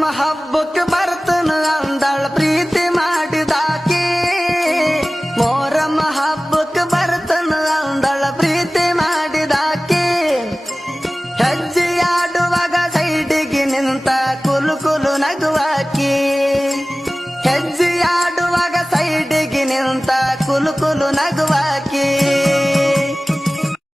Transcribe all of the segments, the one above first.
محبك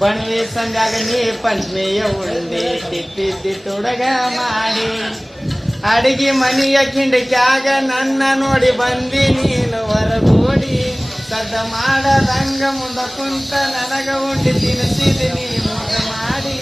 ಬನ್ನಿ ಸಂಜಾಗ ನೀ ಪಂಚಮಿಯ ಉಂಡೆ ತಿಪ್ಪಿದ್ದಿ ತೊಡಗ ಮಾಡಿ. ಅಡಿಗೆ ಮನೆಯ ಕಿಂಡಕ್ಯಾಗ ನನ್ನ ನೋಡಿ ಬಂದಿ ನೀನು ಹೊರಗೋಡಿ. ಸದ್ದ ಮಾಡದಂಗ ಮುಂದ ಕುಂತ ನನಗ ಉಂಡಿ ತಿನ್ನಿಸಿದಿನಿ ಮುಂದ ಮಾಡಿ.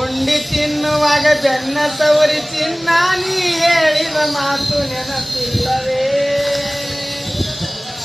ಉಂಡಿ ತಿನ್ನುವಾಗ ಬೆನ್ನ ಸವರಿ ಚಿನ್ನ ನೀ ಹೇಳಿದ ಮಾತು ನೆನಪಿಲ್ಲವೇ.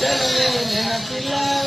ಚಲುವೆ ನೆನಪಿಲ್ಲವೇ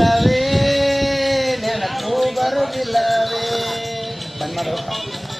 ಬರುವುದಿಲ್ಲವೇ? ನೆನಪು ಬರುವುದಿಲ್ಲವೇ? ಬಂದ್